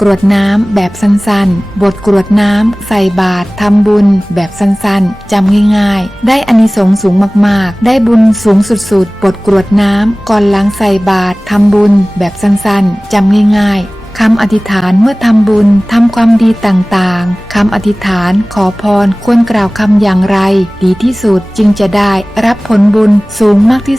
กรวดน้ำแบบสั้นๆ บทกรวดน้ำใส่บาตรทำบุญแบบสั้นๆจำง่ายๆ ได้อานิสงส์สูงมากๆ ได้บุญสูงสุดๆ บทกรวดน้ำก่อนล้างใส่บาตรทำบุญแบบสั้นๆจำง่ายๆ คำอธิษฐานเมื่อทำบุญทำความดีต่างๆ คำอธิษฐานขอพรควรกล่าวคำอย่างไร ดีที่สุดจึงจะได้รับผลบุญสูงมากที่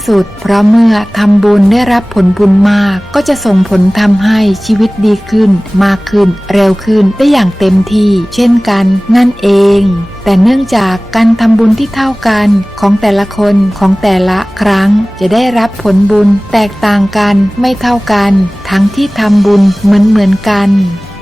สุด เพราะเมื่อทำบุญได้รับผลบุญมาก ก็จะส่งผลทำให้ชีวิตดีขึ้น มากขึ้น เร็วขึ้นได้อย่างเต็มที่ เช่นกัน นั่นเองแต่เนื่องจากการทำบุญที่เท่ากันของแต่ละคนของแต่ละครั้ง จะได้รับผลบุญแตกต่างกันไม่เท่ากัน ทั้งที่ทำบุญเหมือนเหมือนๆกัน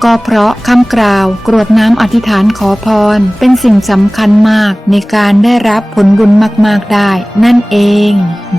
ก็เพราะคำกล่าวกรวดน้ำอธิษฐานขอพร เป็นสิ่งสำคัญมากในการได้รับผลบุญมากๆได้ นั่นเอง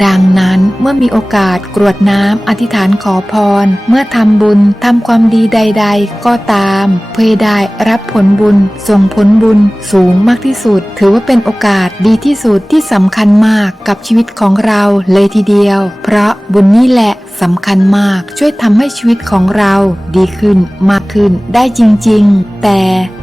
ดังนั้นเมื่อมีโอกาสกรวดน้ำอธิษฐานขอพร เมื่อทำบุญทำความดีใด ๆ ก็ตาม เพื่อได้รับผลบุญ ส่งผลบุญสูงมากที่สุด ถือว่าเป็นโอกาสดีที่สุดที่สำคัญมากกับชีวิตของเราเลยทีเดียว เพราะบุญนี่แหละสำคัญมากช่วยทำให้ชีวิตของเราดีขึ้นมาก ขึ้นได้จริง ๆ แต่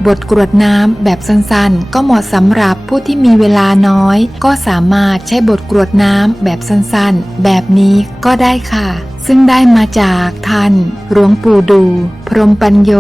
บทกรวดน้ำแบบสั้นๆ ก็เหมาะสำหรับผู้ที่มีเวลาน้อย ก็สามารถใช้บทกรวดน้ำแบบสั้นๆ แบบนี้ก็ได้ค่ะซึ่งได้มาจากท่านหลวงปู่ดู พรหมปัญโย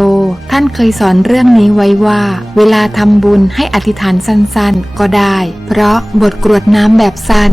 ท่านเคยสอนเรื่องนี้ไว้ว่า เวลาทำบุญให้อธิษฐานสั้นๆ ก็ได้ เพราะบทกรวดน้ำแบบสั้น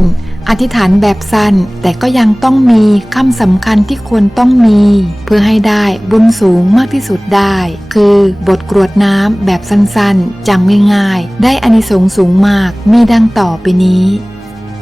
อธิษฐานแบบสั้น แต่ก็ยังต้องมีคำสำคัญที่ควรต้องมี เพื่อให้ได้บุญสูงมากที่สุดได้ คือบทกรวดน้ำแบบสั้นๆจำง่ายๆ ได้อานิสงส์สูงมากมีดังต่อไปนี้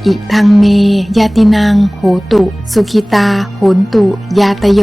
อิทังเม ยาตินังโหตุ สุขิตาโหนตุ ยาตโย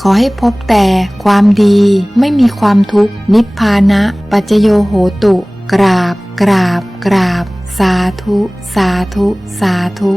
ขอให้พบแต่ความดีไม่มีความทุกข์ นิพพานะ ปัจโยโหตุ กราบ กราบ กราบ สาธุ สาธุ สาธุ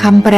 คำแปล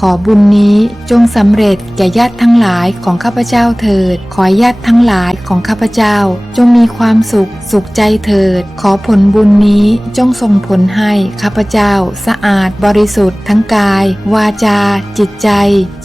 ขอบุญนี้จงสำเร็จแก่ญาติทั้งหลายของข้าพเจ้าเถิด ขอญาติทั้งหลายของข้าพเจ้า จงมีความสุขสุขใจเถิด ขอผลบุญนี้จงส่งผลให้ข้าพเจ้า สะอาดบริสุทธิ์ทั้งกาย วาจา จิตใจ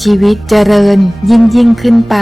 ชีวิตเจริญ ยิ่งยิ่งขึ้นไป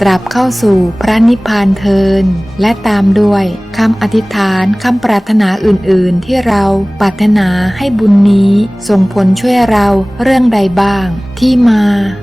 ตราบเข้าสู่พระนิพพานเทิน และตามด้วยคำอธิษฐานคำปรารถนาอื่น ๆ ที่เราปรารถนาให้บุญนี้ส่งผลช่วยเราเรื่องใดบ้าง ที่มา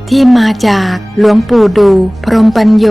ที่มาจากหลวงปู่ดู พรหมปัญโย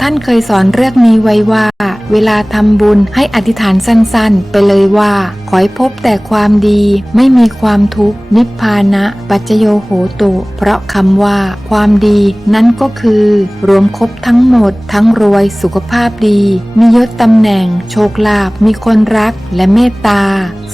ท่านเคยสอนเรื่องนี้ไว้ว่า เวลาทำบุญให้อธิษฐานสั้นๆ ไปเลยว่า ขอให้พบแต่ความดีไม่มีความทุกข์ นิพพานะ ปัจโยโหตุ เพราะคำว่า ความดีนั่นก็คือ รวมครบทั้งหมด ทั้งรวยสุขภาพดี มียศตำแหน่ง โชคลาภมีคนรักและเมตตา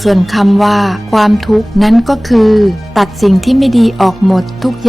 ส่วนคำว่า ความทุกข์นั้นก็คือ ตัดสิ่งที่ไม่ดีออกหมดทุกอย่าง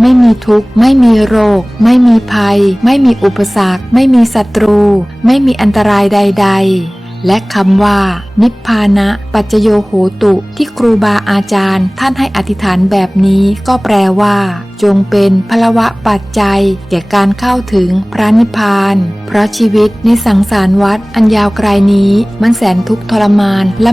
ไม่มีทุกข์ ไม่มีโรค ไม่มีภัย ไม่มีอุปสรรค ไม่มีศัตรู ไม่มีอันตรายใด ๆ และคำว่า นิพพานะ ปัจโยโหตุ ที่ครูบาอาจารย์ ท่านให้อธิษฐานแบบนี้ก็แปลว่า จงเป็นพลวะปัจจัย แก่การเข้าถึงพระนิพพาน เพราะชีวิตในสังสารวัฏอันยาวไกลนี้ มันแสนทุกข์ทรมานล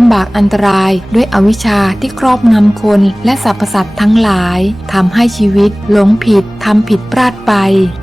ำบากอันตราย ด้วยอวิชชาที่ครอบงำคน และสรรพสัตว์ทั้งหลายทำให้ชีวิตหลงผิดทำผิดพลาดไป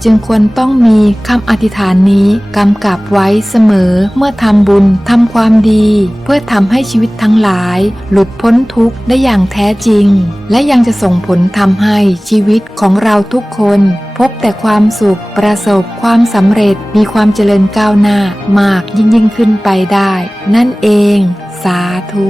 จึงควรต้องมีคำอธิษฐานนี้กำกับไว้เสมอเมื่อทำบุญทำความดีเพื่อทำให้ชีวิตทั้งหลาย หลุดพ้นทุกข์ได้อย่างแท้จริง และยังจะส่งผลทำให้ชีวิตของเราทุกคน พบแต่ความสุข ประสบความสำเร็จมีความเจริญก้าวหน้ามากยิ่งยิ่งขึ้นไปได้ นั่นเอง สาธุ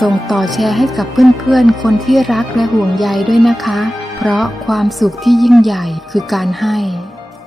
ส่งต่อแชร์ให้กับเพื่อนๆ คนที่รักและห่วงใยด้วยนะคะ เพราะความสุขที่ยิ่งใหญ่คือการให้